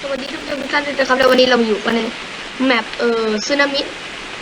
สวัสดีทุกท่านทุกท่านด้วยนะครับแล้ววันนี้เรามาอยู่กันในแมปเอ่อซึนามิ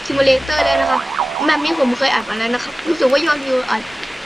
ซิมูเลเตอร์แล้นะครับแมปนี้ผมเคยอัดมาแล้วนะครับ รู้สึกว่ายอดวิวอัด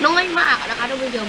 น้อยมากนะคะท่านผู้ชม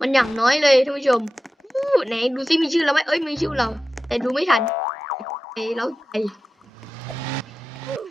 มันอย่างน้อยเลยท่านผู้ชมไหนดูซิมีชื่อเราไหมเอ้ยมีชื่อเรา แต่ดูไม่ทันไอ้เราไอ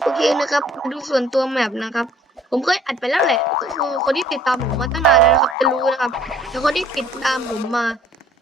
โอเคนะครับมาดูส่วนตัวแมปนะครับ ผมเคยอัดไปแล้วแหละก็คือคนที่ติดตามผมมาตั้งนานแล้วนะครับจะรู้นะครับแต่คนที่ติดตามผมมา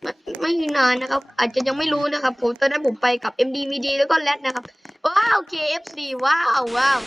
ไม่ไม่นานนะครับ อาจจะยังไม่รู้นะครับ ผมตอนนั้นผมไปกับ MD VD แล้วก็แรดนะครับ ว้าว KFC ว้าวว้าว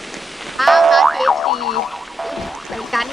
อ้าวร้า KFC ไปกัน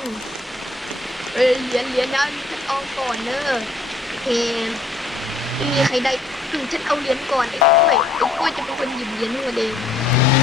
เอ้ยเหรียญเหรียญนะฉันเอาก่อนเนอะเอมไม่มีใครได้ถึงฉันเอาเหรียญก่อนไอ้กล้วยไอ้กล้วยจะเป็นคนหยิบเหรียญให้มาเอง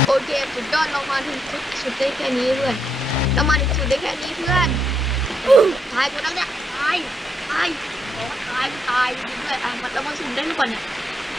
โอเคสุดยอดเรามาถึงสุดสุดได้แค่นี้เพื่อนเรามาถึงสุดได้แค่นี้เพื่อนอื้อตายกูแล้วเนี่ยตายตาย ตายตายจริงด้วยอะมันเรามาสุ่มได้หรือเปล่าเนี่ย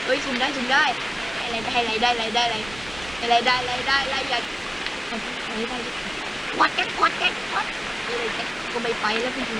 เฮ้ยสุ่มได้สุ่มได้อะไรได้อะไรได้อะไรได้อะไรอะไรได้อะไรได้อะไรอย่าอะไรได้วัดแก๊กวัดแก๊กวัดอะไรแก๊กก็ไม่ไปแล้วพี่ดู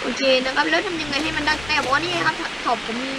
โอเคนะครับแล้วทำยังไงให้มันได้แต้มอ๋อนี่ครับขอบผมมี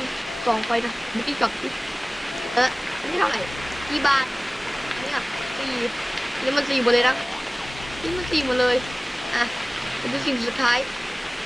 กล่องไฟนะเมื่อกี้กับเอออันนี้เท่าไหร่กี่บาทอันนี้อะสี่นี่มันสี่หมดเลยนะนี่มันสี่หมดเลยอะเป็นสิ่งสุดท้าย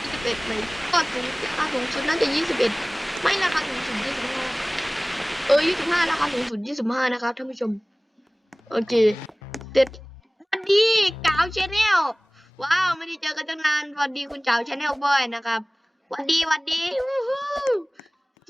21ไหมก็สูงราคาสูงสุดน่าจะ 21 ไม่ราคาสูงสุด25 เออ 25 ราคาสูงสุด 25 นะครับท่านผู้ชม โอเคเด็ดสวัสดีกาวชาแนลว้าว ไม่ได้เจอกันตั้งนานสวัสดีคุณเจ้าชาแนลบอยนะครับสวัสดีสวัสดี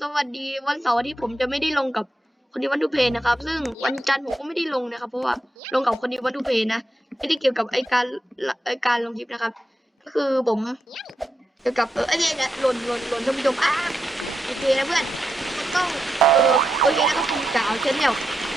สวัสดีวันเสาร์ที่ผมจะไม่ได้ลงกับคนดีวันทูเพย์นะครับ ซึ่งวันจันทร์ผมก็ไม่ได้ลงนะครับ เพราะว่าลงกับคนดีวันทูเพย์นะ ไม่ได้เกี่ยวกับไอการไอการลงคลิปนะครับ ก็คือผม เกี่ยวกับเออไอเนี่ยเนี่ยหล่นหล่นหล่นท่านผู้ชมอะโอเคนะเพื่อนมันต้องเออโอเคนะครับคุณจ๋าเช่นเนี่ย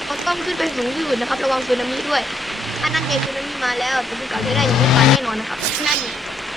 มันต้องขึ้นไปสูงที่สุดนะครับระวังสึนามิด้วยอันนั้นไงสึนามิมาแล้วแต่คุณจ๋าใช้ได้ยังไม่ตายแน่นอนนะครับนั่น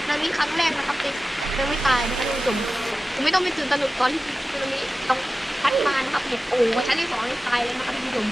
สึนามิครั้งแรกนะครับยังไม่ตายนะครับท่านผู้ชมผมไม่ต้องไปตื่นตระหนกตอนที่สึนามิต้องพัดมานะครับเนี่ยโอ้ชั้นที่สองนี่ตายแล้วนะครับท่านผู้ชม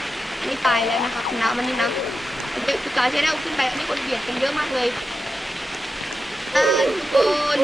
ไม่ตายแล้วนะครับน้ำมันนี่น้ำคุณจ๋าใช้ได้ขึ้นไปอันนี้คนเบียดกันเยอะมากเลยอ่าทุกคน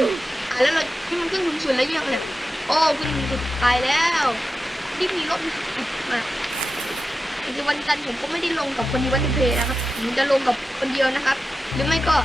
แล้วเราที่มันขึ้นสูงสุดแล้วยังเนี่ยโอ้ขึ้นสูงสุดตายแล้วที่มีรถมาจริงๆวันจันทร์ผมก็ไม่ได้ลงกับคนดีวันเพย์นะครับผมจะลงกับคนเดียวนะครับ หรือไม่ก็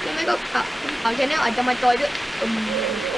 หรือไม่ก็กับเขาชาแนลอาจจะมาจอยด้วยอืม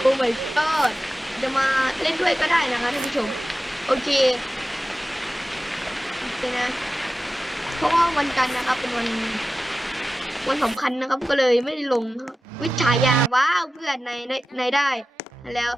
โอ้ my god จะมาเล่นด้วยก็ได้นะคะท่านผู้ชม โอเคโอเคนะเพราะว่าวันจันทร์นะครับเป็นวันวันสำคัญนะครับ ก็เลยไม่ได้ลงครับ วิชายาว้าวเพื่อนในในในได้แล้ว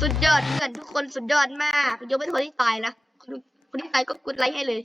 สุดยอดเพื่อนทุกคนสุดยอดมากยกเป็นคนที่ตายนะคนคนที่ตายก็กดไลค์ให้เลย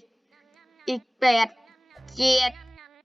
อีกแปดเจ็ด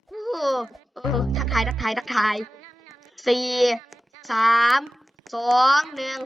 โอ้โหทักทายทักทายทักทายสี่สามสองหนึ่ง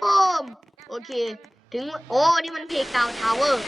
โอ้มโอเค ถึงโอ้ นี่มันเพกาวทาวเวอร์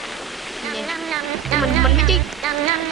เนี่ยมันมันไม่ใช่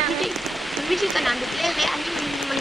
ไม่ใช่มันไม่ใช่สนามเด็กเล่นเลยอันนี้มันมัน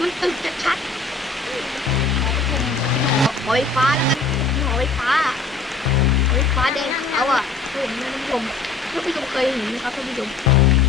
มันตึกจะชัด หอไฟฟ้าแล้วกันหอไฟฟ้าหอไฟฟ้าแดงเขาอะเคยเห็นไหมท่านผู้ชมท่านผู้ชมเคยเห็นไหมครับท่านผู้ชม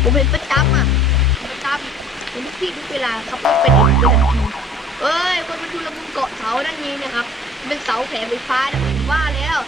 ผมเห็นประจำอะประจำเห็นทุกที่ทุกเวลาครับเป็นเป็นทันทีเอ้ยคนมาดูระมุมเกาะเสาด้านนี้นะครับเป็นเสาแผงไฟฟ้านะผมว่าแล้ว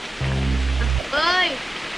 เอ้ย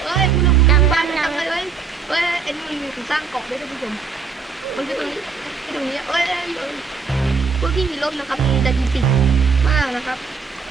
เอ้ยคุณระมุบ้านจังเลยเอ้ยเอ้ยไอ้นี่มันมีสร้างเกาะด้วยท่านผู้ชมมันคือตรงนี้ตรงนี้เอ้ยเอ้ยเอ้ย พวกที่มีร่มนะครับมีแต่ดีปิดมากนะครับ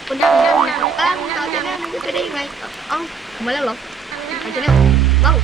คนดังดังดังตั้งเราจะแน่มันจะได้ยังไงเอ้ามาแล้วเหรอใครจะแน่ว้าว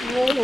โอ้โห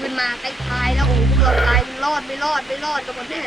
ขึ้นมาใกล้ตายแล้วโอ้โหพวกเราตายรอดไม่รอดไม่รอดกันหมดแน่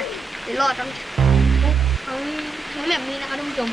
ไม่รอดทั้งทั้งทั้งแบบนี้นะคะท่านผู้ชม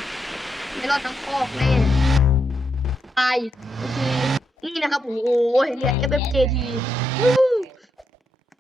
ไม่รอดทั้งคอกแน่ตายโอเคนี่นะครับโอ้โหเรียก FFJT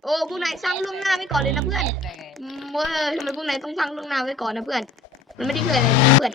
โอ้พวกนายสร้างล่วงหน้าไว้ก่อนเลยนะเพื่อนอืมเว้ยทำไมพวกนายต้องสร้างล่วงหน้าไว้ก่อนนะเพื่อน มันไม่ได้เกิดอะไรนะเพื่อน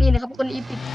นี่นะครับคนอีพิก2021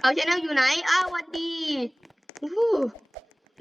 เอาชแนลอยู่ไหน อ้าวสวัสดี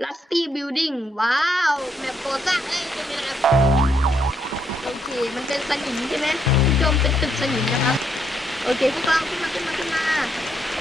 ลัสตี้บิลดิ้งว้าวแมปโกซ่าเอ้ยเป็นไงครับโอเค มันเป็นสนิมใช่ไหมผู้ชมเป็นตึกสนิมนะครับ โอเคพวกเราขึ้นมาขึ้นมาขึ้นมา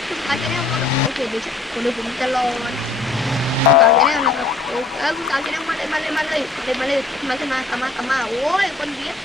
คุณอาชแนลก็โอเคเดี๋ยวฉันเดี๋ยวผมจะรอนะคุณ สาวชาแนลนะครับเออคุณสาวชาแนลมาเลยมาเลยมาเลยมาเลยมาเลยมาขึ้นมาตามมาตามมาโอ้ยคนเบียด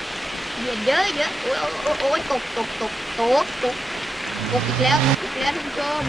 เบียดเยอะเยอะโอ้ยโอ้ยโอ้ยตกตกตกตกตกตกอีกแล้วตกอีกแล้วท่านผู้ชม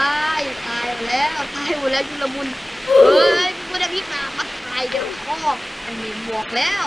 ตายตายหมดแล้วตายหมดแล้วจุลมุนเฮ้ยกูได้พิกมามาตายเดี๋ยวพ่ออันนี้บวกแล้ว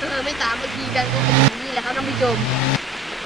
เออไม่สามัคคีกันก็เป็นนี้แหละครับท่านผู้ชม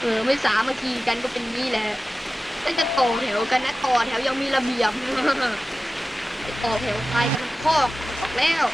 เออไม่สามัคคีกันก็เป็นนี้แหละก็จะต่อแถวกันนะต่อแถวยังมีระเบียบ ไปต่อแถวตายกันทั้งคอกออกแล้ว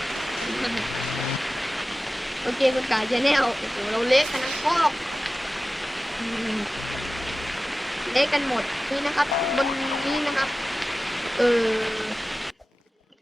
โอเคคุณกาชแนลโอ้โหเราเล็กกันทั้งคอกเล็กกันหมดนี่นะครับ บนนี้นะครับ เออ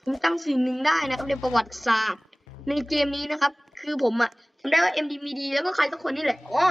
ผมจำสิ่งหนึ่งได้นะครับในประวัติศาสตร์ ในเกมนี้นะครับ คือผมอะจำได้ว่า MDVD แล้วก็ใครสักคนนี่แหละอ๋อ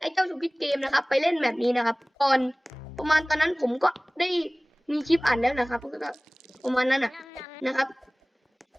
ไอ้เจ้าสุกิดเกมนะครับ ไปเล่นแบบนี้นะครับก่อนประมาณตอนนั้นผมก็ได้มีคลิปอ่านแล้วนะครับก็ ประมาณนั้นอะนะครับ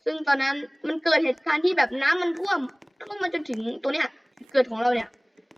ซึ่งตอนนั้นมันเกิดเหตุการณ์ที่แบบน้ำมันท่วมท่วมมาจนถึงตัวเนี้ยเกิดของเราเนี่ย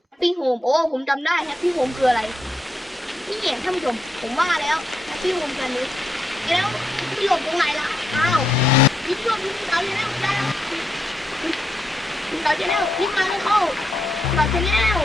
แฮปปี้โฮมโอ้ผมจำได้แฮปปี้โฮมคืออะไรนี่เองท่านผู้ชมผมว่าแล้วแฮปปี้โฮมกันนี้แล้วพี่หลบตรงไหนล่ะอ้าวพี่หลบพี่สาวชาแนลได้แล้วพี่สาวชาแนลนี่มาเลยเข้าพี่สาวชาแนล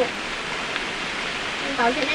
พี่สาวชาแน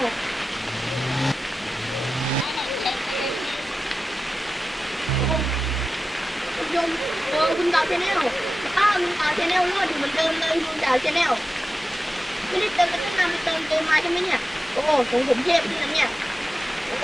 ลคุณผู้ ชมเออคุณสาวชาแนลอ้าคุณสาวชาแนลรอดอยู่เหมือนเดิมเลยคุณสาวชาแนลไม่ได้เติมไปตั้งนานไปเติมเกมมาใช่ไหมเนี่ย โอ้ของผมเทพขึ้นนะเนี่ย โอ้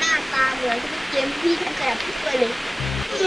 หน้าตาเหมือนที่เกมที่แสบทุกเลยเลยอื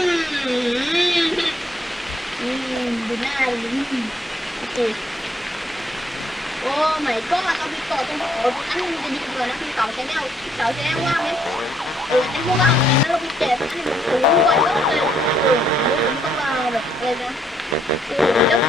มอืมดูหน้าดูโอเคโอ้ไม่ก็เราไปต่อตรงโอ้อันนี้มันจะดีกว่านะพี่สาวแชนแนลพี่าวแชนแนลว่างไหมเออฉันก็ว่างเหมือนกันแล้วเราไปแจกอันนี้มันสูงกว่าเยอะเลยเออผมต้องมาแบบอะไร นะแล้ว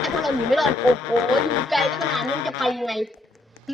ไอ้พวกเราหนีไม่รอดโอ้โหอยู่ไกลขนาดนี้จะไปยังไง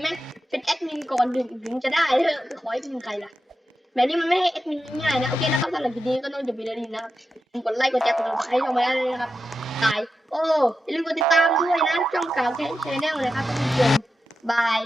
แม่เป็นแอดมินก่อนถึงถึงจะได้เถอะขอให้เป็นใครล่ะแบบนี้มันไม่ให้แอดมินง่ายนะโอเคนะครับสำหรับคลิปนี้ก็ต้องจบไปแล้วดีนะครับกดไลค์กดแชร์กดติดตามให้ช่องไว้ได้เลยนะครับตายโอ้อย่าลืมกดติดตามด้วยนะช่องข่าวแค่ชแนลนะครับท่านผู้ชมบาย